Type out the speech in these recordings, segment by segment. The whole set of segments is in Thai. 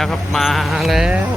แล้วครับมาแล้ว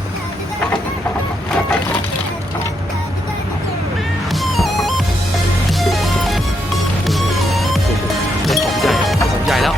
ใหญ่ของใหญ่แล้ว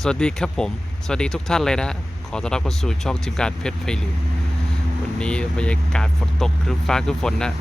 สวัสดีครับผม สวัสดีทุกท่านเลยนะ ขอต้อนรับเข้าสู่ช่องทีมการเพชรไพลิววันนี้บรรยากาศฝนตกครึ้มฟ้าครึ้มฝนนะ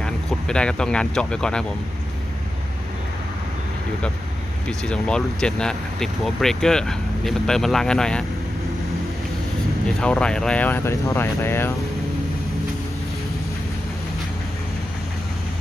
งานขุดไม่ได้ก็ต้องงานเจาะไปก่อนนะครับผม อยู่กับ PC 200รุ่น7นะติดหัวเบรกเกอร์นี่มาเติมพลังกันหน่อยฮะนี่เท่าไหร่แล้วนะตอนนี้เท่าไหร่แล้ว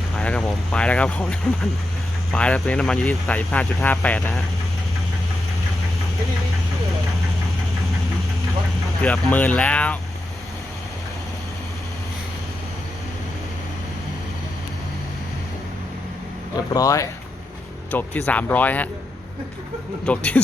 ไปแล้วครับผมไปแล้วครับผมน้ำมันไปแล้วตัวนี้น้ำมันอยู่ที่ใส่5.58นะฮะเกือบหมื่นแล้วเรียบร้อย จบที่ 300 ฮะ จบที่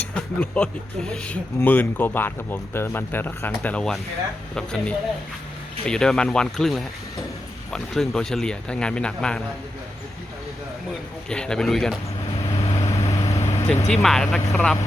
300หมื่นกว่าบาทครับผม เติมมันแต่ละครั้งแต่ละวันสำหรับคันนี้ไปอยู่ได้ประมาณวันครึ่งแล้วฮะวันครึ่งโดยเฉลี่ย ถ้างานไม่หนักมากนะโอเคเราไปลุยกัน ถึงที่หมายแล้วนะครับ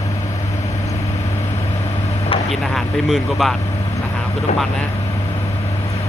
กินอาหารไปหมื่นกว่าบาทอาหารคือน้ำมันนะฮะ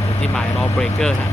ถึงที่หมายรอเบรกเกอร์ฮะ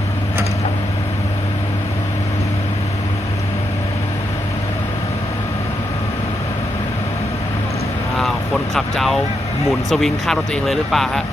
อ้าว คนขับจะเอาหมุนสวิงค่ารถตัวเองเลยหรือเปล่าฮะ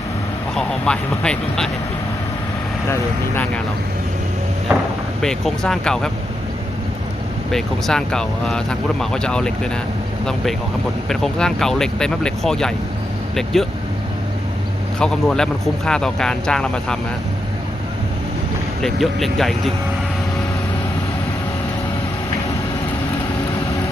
อ๋อไม่ไม่ไม่ได้เลยนี่หน้างานเราเบรกโครงสร้างเก่าครับ เบรกโครงสร้างเก่าทางผู้รับเหมาเขาจะเอาเหล็กด้วยนะฮะต้องเบรกออกข้างบนเป็นโครงสร้างเก่าเหล็กเต็มครับเหล็กข้อใหญ่ เหล็กเยอะเขาคำนวณแล้วมันคุ้มค่าต่อการจ้างเรามาทำนะฮะเหล็กเยอะเหล็กใหญ่จริง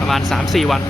ประมาณ 3-4 วัน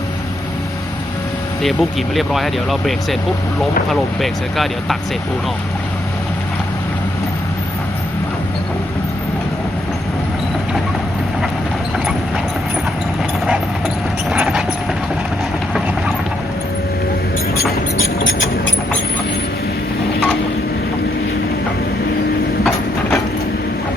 เดบุกกี่มาเรียบร้อยฮะเดี๋ยวเราเบรกเสร็จปุ๊บล้มถล่มเบรกเสร็จก็เดี๋ยวตักเศษปูนออก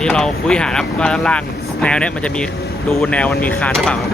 นี่เราคุยหาครับว่าล่างแนวเนี้ยมันจะมีดูแนวมันมีคานหรือเปล่าครับ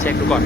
เช็คดูก่อน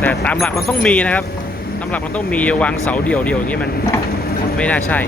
แต่ตามหลักมันต้องมีนะครับ ตามหลักมันต้องมีวางเสาเดี่ยวเดียวอย่างนี้มันไม่น่าใช่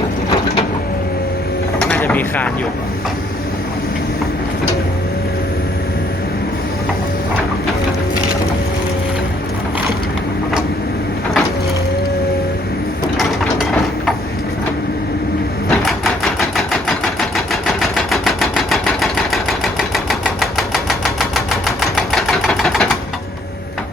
น่าจะมีคานอยู่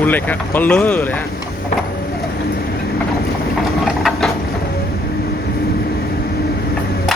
ดูเห ลเลอร์เลยฮะ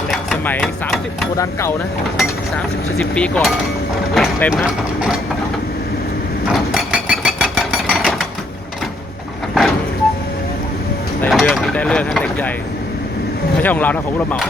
เหล็กสมัย 30โบราณเก่านะ 30 40 ปีก่อนเหล็กเต็มฮะได้เรื่องได้เรื่องฮะเหล็กใหญ่ ไม่ใช่ของเรานะของผู้รับเหมา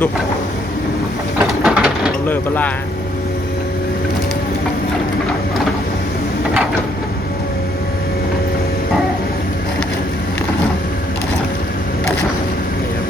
ดูเบลอเบลาฮะนี่ครับ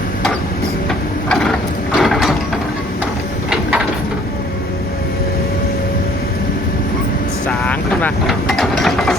างขึ้นมา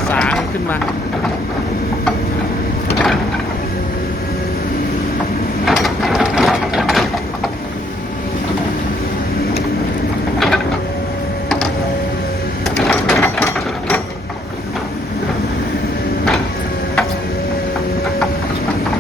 สางขึ้นมา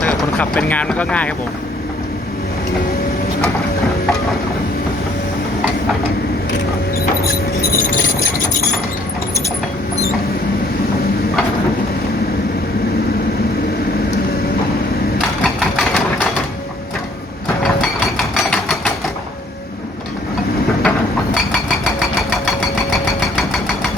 ถ้าเกิดคน ขับเป็นงานมันก็ง่ายครับผม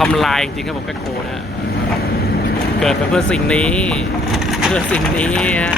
ทำลายจริงๆครับผมแกคโคนะฮะเกิดมาเพื่อสิ่งนี้ เพื่อสิ่งนี้ฮะ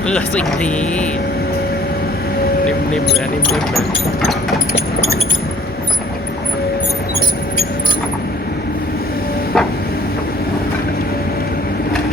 เพื่อสิ่งนี้ นิ่มๆเลยนิ่มๆเลย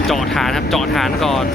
เจาะฐานครับเจาะฐานก่อน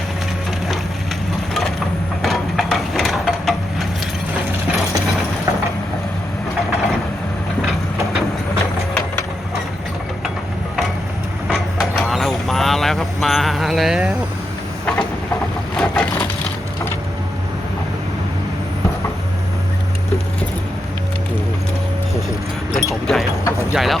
ใหญ่แล้ว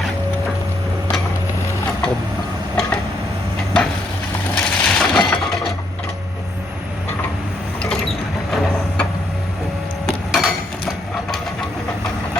ผม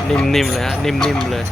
นิ่มๆเลยฮะ นิ่มๆเลย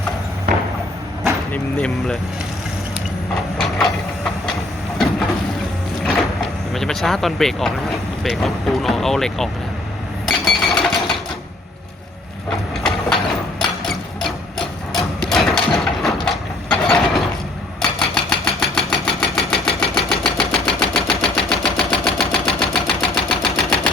นิ่มๆเลยเดี๋ยวมันจะมาช้าตอนเบรกออกนะครับเบรกเอาปูนออกเอาเหล็กออกนะ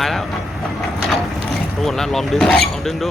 ายแล้วโดนแล้วลองดึงลองดึงดู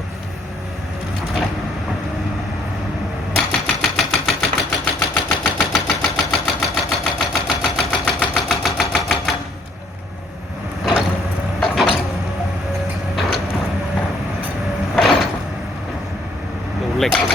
เหล็ก ออก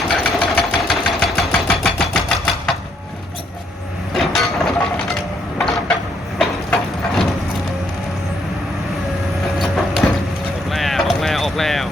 แล้ว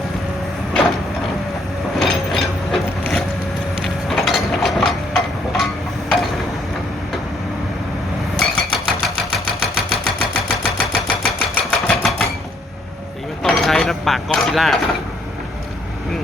นี่มันต้องใช้นะปากก็อกซิล่า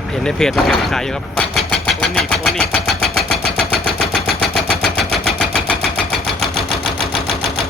เห็นในเพจมันขายอยู่ครับ โอนิกโอนิก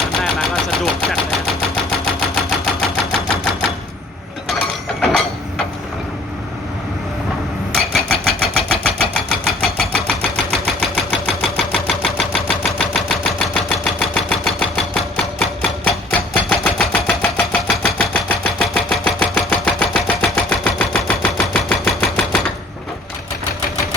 มันได้มาก็สะดวกจัดเลยนะ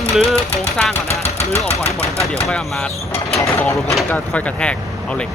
เรื้อโครงสร้างก่อนนะฮะรื้อออกก่อนให้หมดแล้วก็เดี๋ยวค่อยเอามากอกกองรวมกันก็ค่อยกระแทกเอาเหล็ก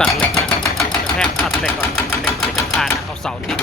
ตัดเหล็กนะกระแทกตัดเหล็กก่อนเหล็กติดกับคานนะเอาเสาติด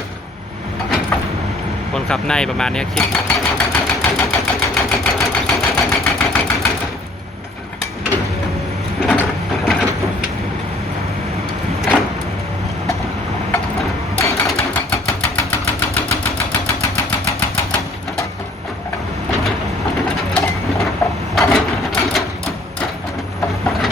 คนขับในประมาณนี้คิด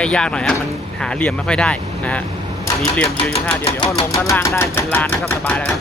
รกๆก็ยากหน่อยฮะมันหาเหลี่ยมไม่ค่อยได้นะฮะมีเหลี่ยมยืนอยู่ท่าเดียวเดี๋ยวเอลงด้านล่างได้เป็นลานนะครับสบายแล้วครับ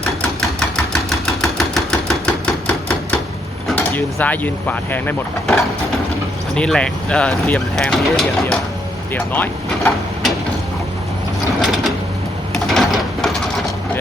ยืนซ้ายยืนขวาแทงได้หมด อันนี้แหลกเอ่อเหลี่ยมแทงนี้เหลี่ยมเดียวเหลี่ยมน้อยเค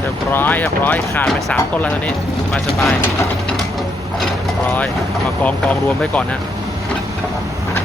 เรียบร้อยเรียบร้อยขาดไปสามต้นแล้วตอนนี้สบายสบายเรียบร้อยมากองกองรวมไว้ก่อนนะ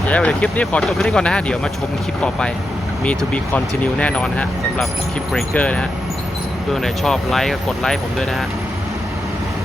เดี๋ยวเดี๋ยวคลิปนี้ขอจบแค่นี้ก่อนนะฮะ เดี๋ยวมาชมคลิปต่อไป มี to be continue แน่นอนนะฮะสำหรับคลิป breaker นะฮะเพื่อนไหนชอบไลค์ก็กดไลค์ผมด้วยนะฮะ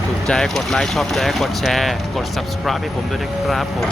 ถูกใจกดไลค์ชอบใจกดแชร์ กด subscribe ให้ผมด้วยนะครับผม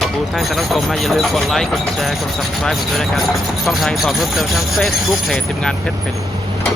ขอบคุณท่านสนับสนุนมาอย่าลืมกดไลค์กดแชร์กด subscribe ผมด้วยนะครับช่องทางต่อเพิ่มเติมทาง Facebook เพจทีมงานเพชรเป็น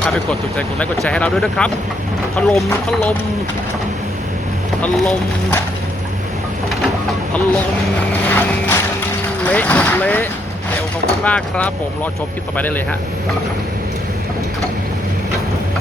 ถ้าไปกดถูกใจกดไลค์กดแชร์ให้เราด้วยนะครับถล่มถล่มถล่มถล่ม เละเละเดี๋ยวขอบคุณมากครับผมรอชมคลิปต่อไปได้เลยฮะ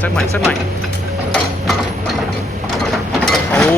สักหน่อยสักหน่อยโอ้